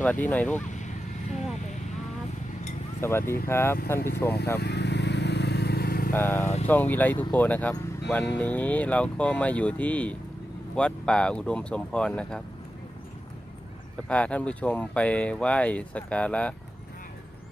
สวัสดีหน่อยลูก สวัสดีครับ สวัสดีครับท่านผู้ชมครับอ่าช่องวิไลทุโกนะครับ วันนี้เราก็มาอยู่ที่วัดป่าอุดมสมพรนะครับ จะพาท่านผู้ชมไปไหว้สักการะ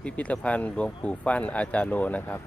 พิพิธภัณฑ์หลวงปู่ฟั่นอาจารย์โลนะครับ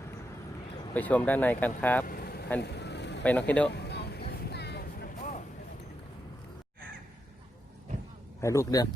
ไปชมด้านในกันครับอันไปน้องคิดโดไปลูกเดือน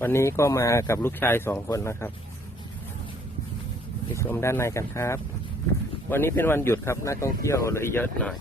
วันนี้ก็มากับลูกชายสองคนนะครับไปชมด้านในกันครับ วันนี้เป็นวันหยุดครับนักท่องเที่ยวเลยเยอะหน่อย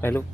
ไปลูก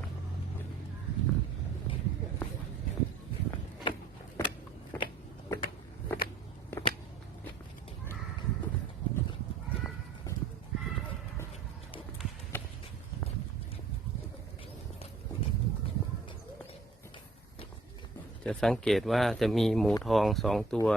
จะสังเกตว่าจะมีหมูทองสองตัว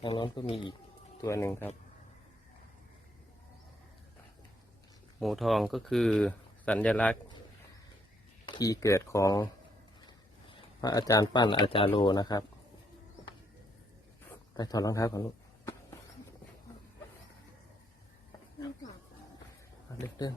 ทางโน้นก็มีอีกตัวหนึ่งครับ หมูทองก็คือสัญลักษณ์ที่เกิดของพระอาจารย์ปั้นอาจารย์โลนะครับไปถอดรองเท้าก่อนลูกเอาเดินเดิน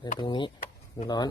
เดินตรงนี้ร้อน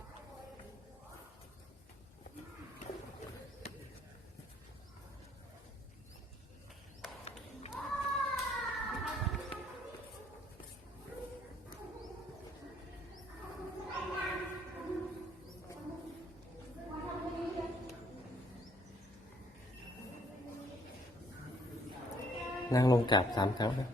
นั่งลงกราบสามครั้งนะ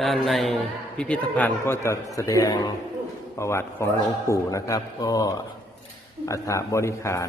ด้านในพิพิธภัณฑ์ก็จะแสดงประวัติของหลวงปู่นะครับ ก็อัฐบริขาร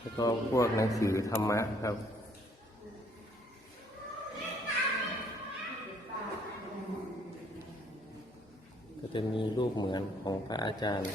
แล้วก็พวกหนังสือธรรมะครับ ก็จะมีรูปเหมือนของพระอาจารย์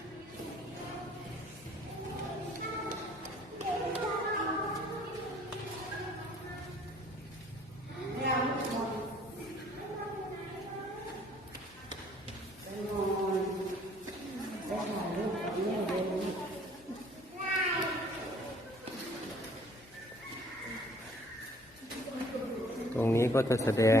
นี้ก็จะแสดง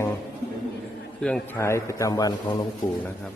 เครื่องใช้ประจำวันของหลวงปู่นะครับ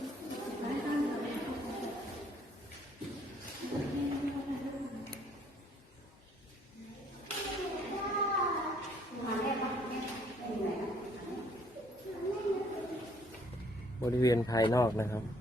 บริเวณภายนอกนะครับ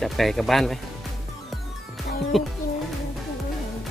จับไก่กลับบ้านไหมไปกินอาหารของอาหาร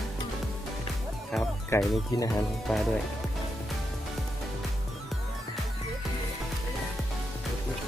ครับ ไก่นี่กินอาหารของปลาด้วย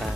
ปลา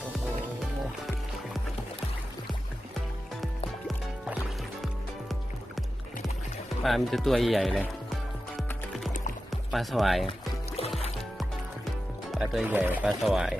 โอ้โหปลามันจะตัวใหญ่ๆเลย ปลาสวายอะปลาตัวใหญ่ ปลาสวาย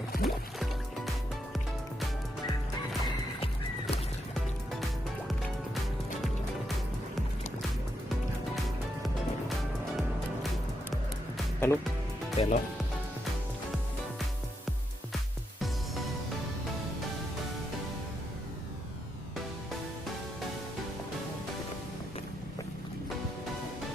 ปลาลูกเปิดแล้ว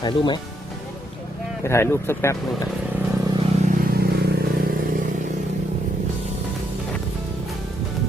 ถ่ายรูปไหมไปถ่ายรูปสักแป๊บนึงกัน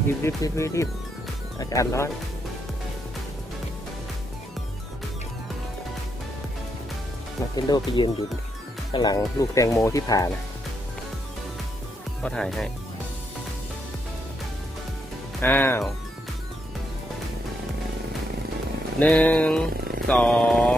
รีบรีบรีบรีบรีบอากาศร้อนมาเคนโดไปยืนอยู่ ข้างหลังลูกแตงโมที่ผ่านะก็ถ่ายให้ อ้าวหนึ่งสอง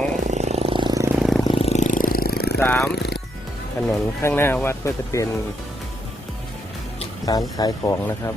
สามถนนข้างหน้าวัดก็จะเป็นร้านขายของนะครับ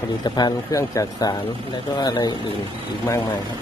ผลิตภัณฑ์เครื่องจักสารและก็อะไรอื่นอีกมากมายครับ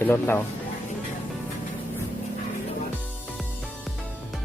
ไปรถเรา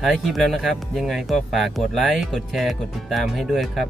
ท้ายคลิปแล้วนะครับ ยังไงก็ฝากกดไลค์กดแชร์กดติดตามให้ด้วยครับ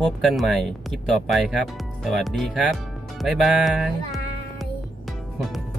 พบกันใหม่คลิปต่อไปครับ สวัสดีครับ บ๊ายบายบาย